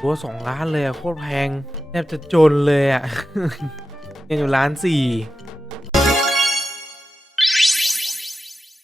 ตัวสองล้านเลยอะโคตรแพงแทบจะจนเลยอะเงินอยู่ล้านสี่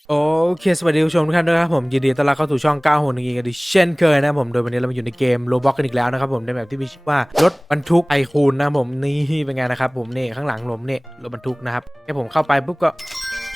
โอเค สวัสดีผู้ชมทุกท่านด้วยครับผม ยินดีต้อนรับเข้าสู่ช่อง9หัวหนึ่งอีกกันเช่นเคยนะครับผม โดยวันนี้เรามาอยู่ในเกมโลบ็อกกันอีกแล้วนะครับผม ในแบบที่มีชื่อว่ารถบรรทุกไอคูนนะผม นี่เป็นไงนะครับผมนี่ข้างหลังผมนี่รถบรรทุกนะครับแค่ผมเข้าไปปุ๊บก็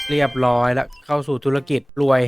เรียบร้อยแล้วเข้าสู่ธุรกิจรวย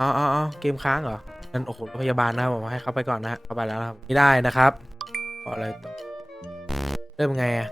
อ๋ออ๋อเกมค้างเหรอ นั่นโอ้โหรถพยาบาลนะครับผมให้เข้าไปก่อนนะฮะเข้าไปแล้วนะครับไม่ได้นะครับขออะไรต่อเริ่มไงอะ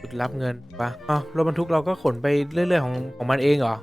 จุดรับเงินปะอ๋อรถบรรทุกเราก็ขนไปเรื่อย ๆ ของของมันเองเหรอ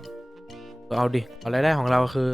เอาดิเอารายได้ของเราคือ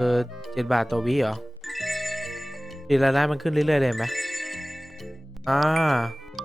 เจ็ดบาทต่อวิเหรอดีรายได้มันขึ้นเรื่อยๆเลยไหมอ่า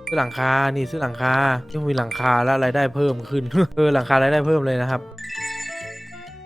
ซื้อหลังคา นี่ซื้อหลังคาที่มีหลังคาแล้วรายได้เพิ่มขึ้น เออหลังคารายได้เพิ่มเลยนะครับ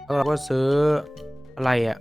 แล้วเราก็ซื้อ อะไรอะ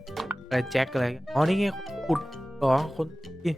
อะไรแจ็คอะไร อ๋อ นี่ไงขุดเหรอคนที่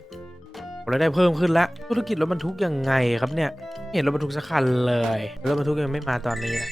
รายได้เพิ่มขึ้นแล้ว ธุรกิจรถบรรทุกยังไงครับเนี่ย เห็นรถบรรทุกสักคันเลยรถบรรทุกยังไม่มาตอนนี้นะ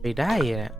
ไปได้เนี่ย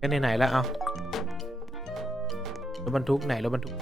กันไหนๆแล้วเอารถบรรทุกไหนรถบรรทุก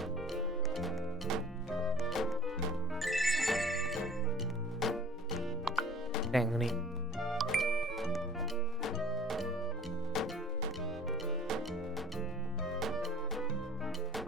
แต่งนี่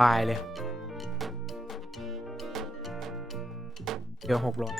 ปายเลยเดี๋ยวหกร้อย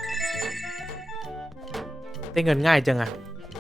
ได้เงินง่ายจังอะ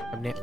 แบบเนี้ย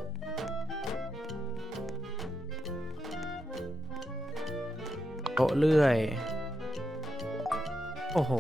โต๊ะเลื่อย โอ้โห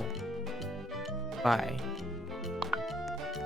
ไป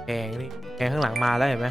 แพงนี่แพงข้างหลังมาแล้วเห็นไหม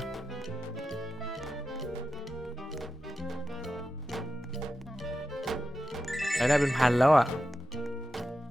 ได้เป็นพันแล้วอะ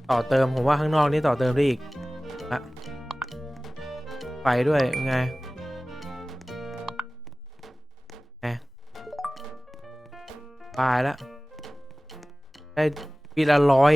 ต่อเติมผมว่าข้างนอกนี่ต่อเติมได้อีกอะไฟด้วยยังไงไงไปแล้วได้ปีละร้อย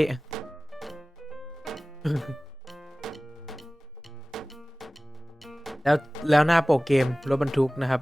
แล้วแล้วหน้าโปรเกมรถบรรทุกนะครับ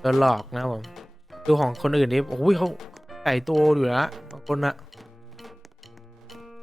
โดนหลอกนะผมดูของคนอื่นนี่โอ้ยเขา ใส่ตัวอยู่นะบางคนนะ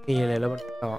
นี่เลยแล้วมันต่อ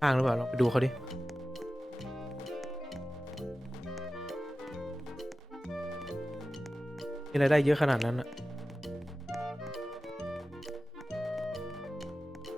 ข้างหรือเปล่าลองไปดูเขาดิมีรายได้เยอะขนาดนั้นอะ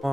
อ๋อ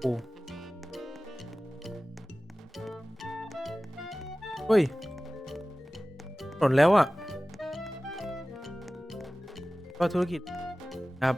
โอ้เฮ้ย ถนนแล้วอะ่ะ ก็ธุรกิจครับ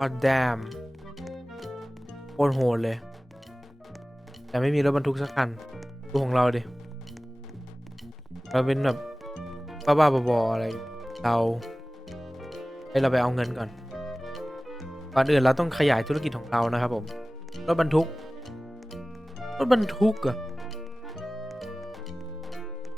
อดแดมโคตรโหดเลย แต่ไม่มีรถบรรทุกสักคันดูของเราดิ เราเป็นแบบบ้าๆบอๆอะไร เราให้เราไปเอาเงินก่อน ก่อนอื่นเราต้องขยายธุรกิจของเรานะครับผม รถบรรทุก รถบรรทุกอะ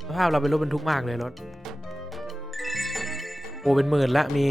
สภาพเราเป็นรถบรรทุกมากเลยรถโอ้เป็นหมื่นละมี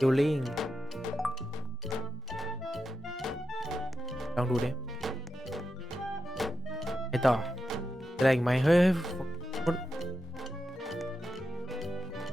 ดิลลิ่งลองดูดิไปต่อจะได้อีกไหมเฮ้ย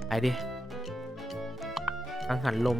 ไปดิกังหันลม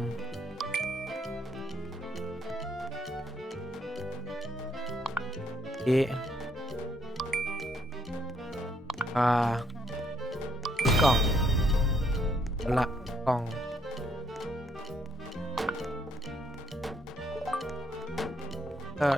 เอะ อ่ากล่องละกล่องก็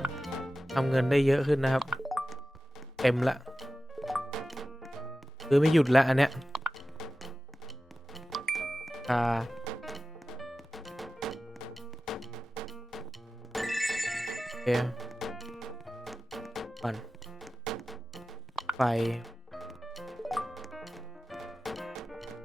ทำเงินได้เยอะขึ้นนะครับ เต็มละคือไม่หยุดล้วอันเนี้ยอ่าโอเคก่อนไฟ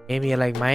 เอมีอะไรไหม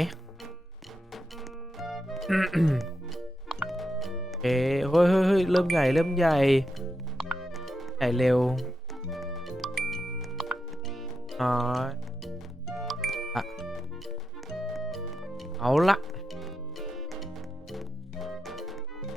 เอ้เฮ้ยเฮ้ยเฮ้ยเริ่มใหญ่เริ่มใหญ่ ใหญ่เร็วอ๋ออะเอาละ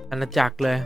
อาณาจักรเลย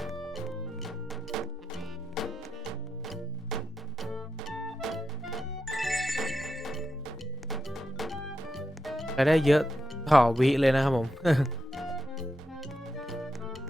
รายได้เยอะต่อวิเลยนะครับผม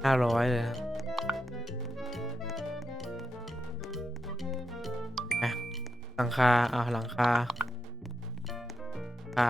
ห้าร้อยเลยครับหลังคาอ่าหลังคาคา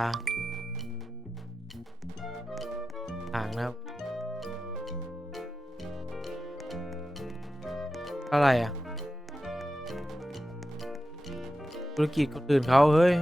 ต่างนะครับอะไรอะ ธุรกิจคนอื่นเขาเฮ้ย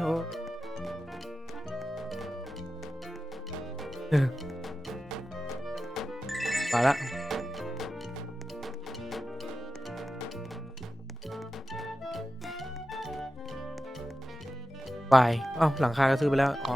มาละไปเอ้าหลังคาก็ซื้อไปแล้ว อ๋อ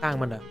สร้างมันเหรอ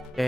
โอเค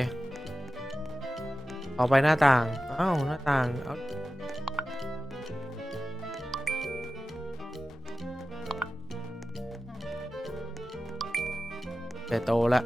เอาไปหน้าต่าง อ้าว หน้าต่าง เอา แต่โตละ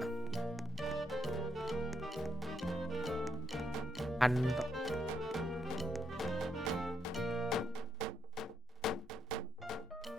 อัน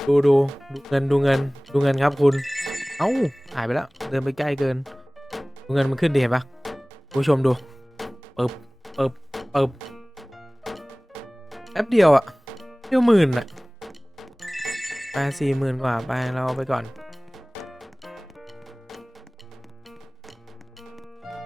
ดูดูดูเงินดูเงินดูเงินครับคุณ เอ้าหายไปแล้ว เดินไปใกล้เกิน ดูเงินมันขึ้นดีเห็นปะผู้ชมดูเปิบเปิบเปิบแป๊บเดียวอะเดียวหมื่นอะไปสี่หมื่นกว่าไปเราเอาไปก่อน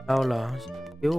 เราเหรอยู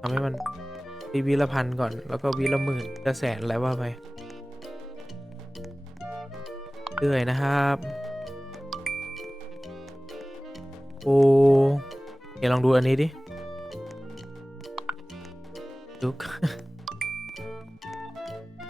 ทำให้มันปีวีละพันก่อน แล้วก็วีละหมื่นจะแสนอะไรว่าไปเรื่อยนะครับ โอ้เดี๋ยวลองดูอันนี้ดิทุก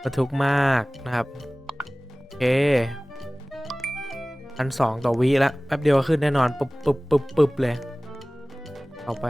ประทุกมากนะครับ โอเค พันสองต่อวิละแป๊บเดียวขึ้นแน่นอนปึ๊บปึ๊บปึ๊บปึ๊บเลย เอาไป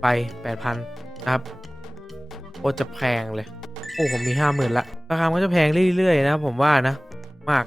ไปแปดพันนะครับโคตรจะแพงเลย โอ้ ผมมีห้าหมื่นละ ราคามันก็จะแพงเรื่อยๆนะผมว่านะ มาก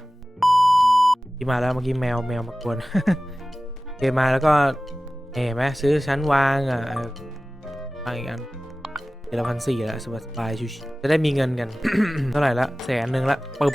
ที่มาแล้วเมื่อกี้แมวแมวมากวนเกมมาแล้วก็เห็นไหมซื้อชั้นวางอะวางอีกอันเดือนละพันสี่ละสบายสบายชิวๆจะได้มีเงินกัน เท่าไหร่ละแสนหนึ่งละปึ๊บ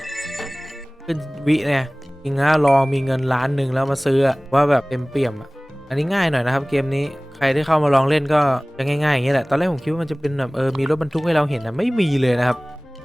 ขึ้นวิเนี่ย ริงนะลองมีเงินล้านหนึ่งแล้วมาซื้อว่าแบบเต็มเปี่ยมอะอันนี้ง่ายหน่อยนะครับเกมนี้ใครที่เข้ามาลองเล่นก็จะง่ายๆอย่างนี้แหละตอนแรกผมคิดว่ามันจะเป็นแบบเออมีรถบรรทุกให้เราเห็นนะไม่มีเลยนะครับ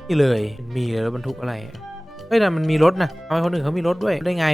นี่เลยมีเลยรถบรรทุกอะไรเฮ้ยนะมันมีรถนะทำไมคนอื่นเขามีรถด้วยได้ไง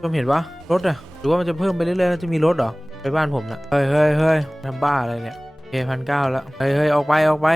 ชมเห็นปะรถอะหรือว่ามันจะเพิ่มไปเรื่อยๆจะมีรถเหรอไปบ้านผมนะเฮ้ยเฮ้ยเฮ้ยทำบ้าอะไรเนี่ยเคพันเก้าแล้วเฮ้ยเฮ้ยออกไปออกไป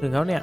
ถึงเขาเนี่ย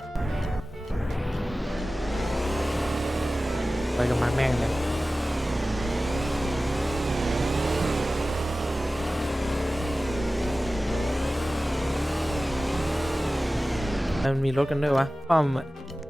มันมีรถกันด้วยวะป้อม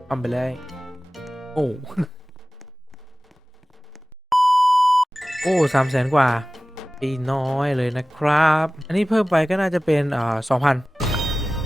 ป้อมไปเลยโอ้โอ้สามแสนกว่าปีน้อยเลยนะครับ อันนี้เพิ่มไปก็น่าจะเป็นอ่าสองพัน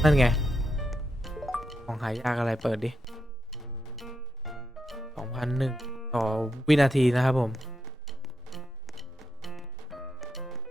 นั่นไง ของหายากอะไรเปิดดิสองพันหนึ่งต่อวินาทีนะครับผม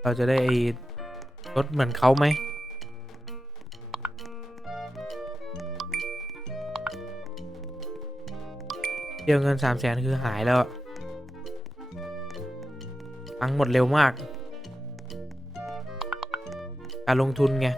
เราจะได้ไอ้รถเหมือนเขาไหม เดียวเงินสามแสนคือหายแล้วอะตังหมดเร็วมาก การลงทุนไง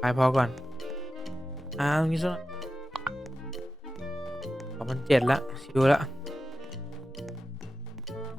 ไปพอก่อน อ่าตรงนี้ซะสองพันเจ็ดละชิวละ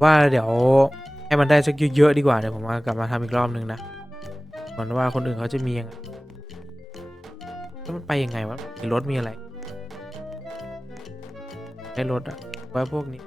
ว่าเดี๋ยวให้มันได้สักเยอะๆดีกว่า เดี๋ยวผมมากลับมาทำอีกรอบนึงนะก่อนว่าคนอื่นเขาจะมียังไงแล้วมันไปยังไงวะมีรถมีอะไร ได้รถอะไว้พวกนี้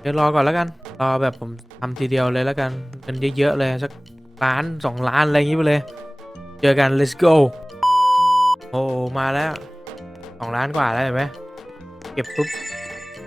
เดี๋ยวรอก่อนแล้วกัน รอแบบผมทำทีเดียวเลยแล้วกันเงินเยอะๆเลยสักล้านสองล้านอะไรอย่างงี้ไปเลย เจอกัน let's go โอ้มาแล้วสองล้านกว่าแล้วเห็นไหมเก็บปุ๊บ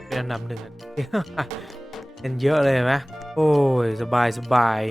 เป็นอันดับหนึ่งเงินเยอะเลยเห็นไหมโอ้ยสบายสบาย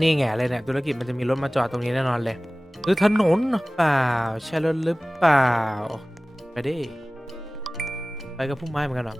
นี่ไงเลยเนี่ยธุรกิจมันจะมีรถมาจอดตรงนี้แน่นอนเลยหรือถนนหรือเปล่าใช่รถหรือเปล่าไปดิ ไปกับพุ่มไม้เหมือนกันหรอ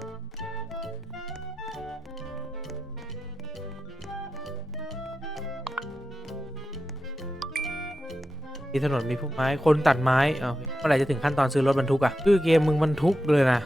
มีถนนมีพุ่มไม้คนตัดไม้เอาเมื่อไหร่จะถึงขั้นตอนซื้อรถบรรทุกอะชื่อเกมมึงบรรทุกเลยนะ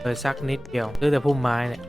เลยสักนิดเดียวซื้อแต่พุ่มไม้เนี่ย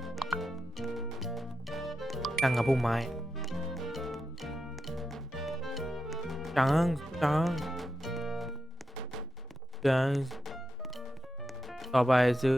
จังกับพุ่มไม้ จังจังจังต่อไปซื้อ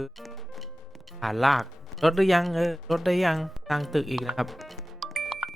ฐานลากลดหรือยังเออลดได้ยังตั้งตึกอีกนะครับ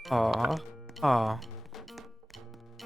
ขอ ขอ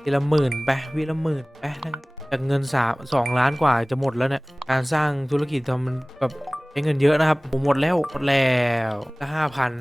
วีละหมื่นไปวีละหมื่นไปนะครับจากเงินสามสองล้านกว่าจะหมดแล้วเนี่ย การสร้างธุรกิจทำมันแบบใช้เงินเยอะนะครับ ผมหมดแล้วหมดแล้วห้าพัน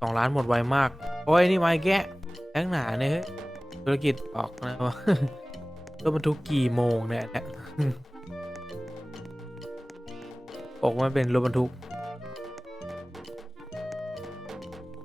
สองล้านหมดไวมาก โอ้ยนี่ไม้แกะแทั้งหนาเนี่ย ธุรกิจออกนะว่ารถบรรทุกกี่โมงเนี่ยเนี่ยบอกว่าเป็นรถบรรทุก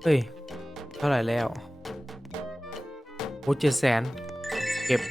เฮ้ย เท่าไหร่แล้วโอ้เจ็ดแสนเก็บ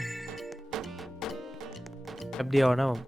แป๊บเดียวนะผม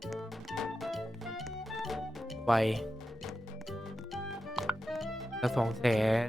ไวก็สองแสน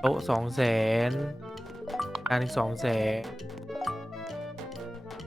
โต๊ะสองแสน การอีกสองแสน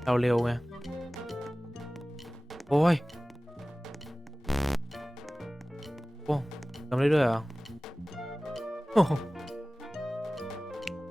เราเร็วไง โอ้ย โอ้ทำได้ด้วยเหรอโอ้โห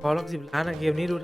พอรักสิบล้านอะเกมนี้ดู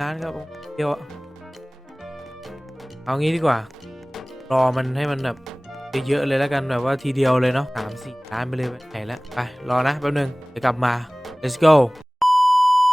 ล้านครับเดียวเอางี้ดีกว่า รอมันให้มันแบบเยอะๆเลยแล้วกันแบบว่าทีเดียวเลยเนาะสามสี่ล้านไปเลยไปไหนแล้วไป รอนะแป๊บนึงเดี๋ยวกลับมา let's go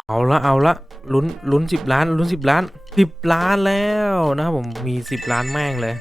เอาละเอาละลุ้นลุ้นสิบล้านลุ้นสิบล้านสิบล้านแล้วนะครับผมมีสิบล้านแม่งเลย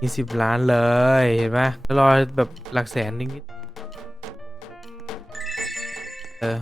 มีสิบล้านเลยเห็นไหมล้วรอแบบหลักแสนนิดๆเออ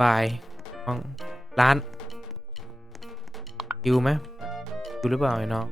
บายน้องร้านอยู่ไหมอยู่หรือเปล่าไอ้น้อง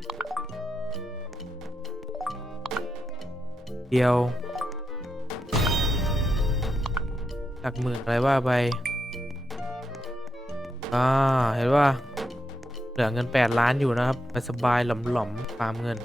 เดียว หลักหมื่นอะไรว่าไปอ่าเห็นว่าเหลือเงิน 8 ล้านอยู่นะครับไปสบายหล่อมๆฟามเงิน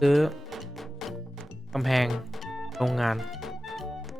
ซื้อกำแพงโรงงาน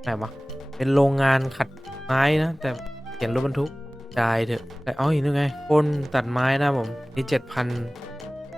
ไหนวะเป็นโรงงานขัดไม้นะ แต่เขียนรถบรรทุกจ่ายเถอะแต่เอ้าอีกนึงไงคนตัดไม้นะผมนี่เจ็ดพัน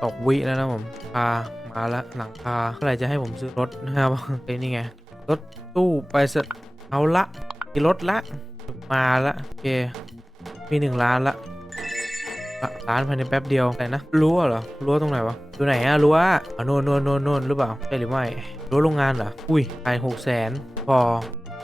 ตกวิแล้วนะผมพามาละหลังคาเมื่อไหร่จะให้ผมซื้อรถนะครับเอ้นี่ไง รถตู้ไปเสร็จเอาละมีรถละ มาละโอเคมีหนึ่งล้านละล้านภายในแป๊บเดียวอะไรนะรั้วเหรอรั้วตรงไหนวะอยู่ไหนอะรั้วอ๋อโน่นโน่นโน่นโน่นหรือเปล่าใช่หรือไม่รั้วโรงงานเหรออุ้ยขายหกแสนพอ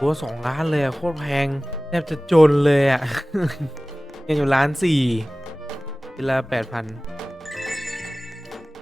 รั้วสองล้านเลยโคตรแพงแทบจะจนเลยอะยังอยู่ล้านสี่ทีละแปดพัน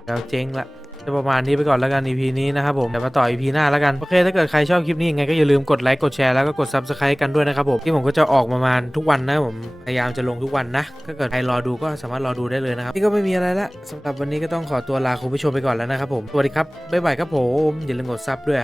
แล้วเจ๊งละ จะประมาณนี้ไปก่อนแล้วกัน EP นี้นะครับผมเดี๋ยวมาต่อ EP หน้าแล้วกัน โอเค ถ้าเกิดใครชอบคลิปนี้ยังไงก็อย่าลืมกดไลค์กดแชร์แล้วก็กด Subscribe กันด้วยนะครับผมที่ผมก็จะออกประมาณทุกวันนะผมพยายามจะลงทุกวันนะถ้าเกิดใครรอดูก็สามารถรอดูได้เลยนะครับนี่ก็ไม่มีอะไรละสำหรับวันนี้ก็ต้องขอตัวลาคุณผู้ชมไปก่อนแล้วนะครับผมสวัสดีครับบ๊ายบายครับผมอย่าลืมกดซับด้วย